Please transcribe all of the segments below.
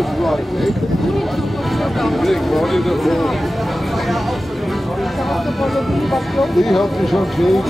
the frog, eh? Die hat mich schon gekriegt.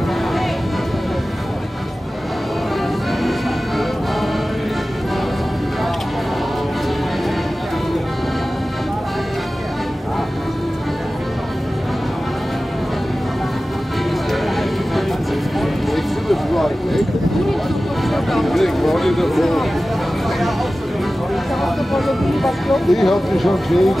Ich hab die schon gekriegt.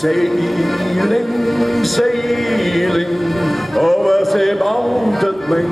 Sailing, sailing over the mountain main.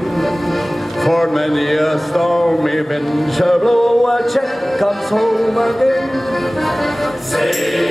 For many a stormy wind shall blow a check comes home again. Sailing,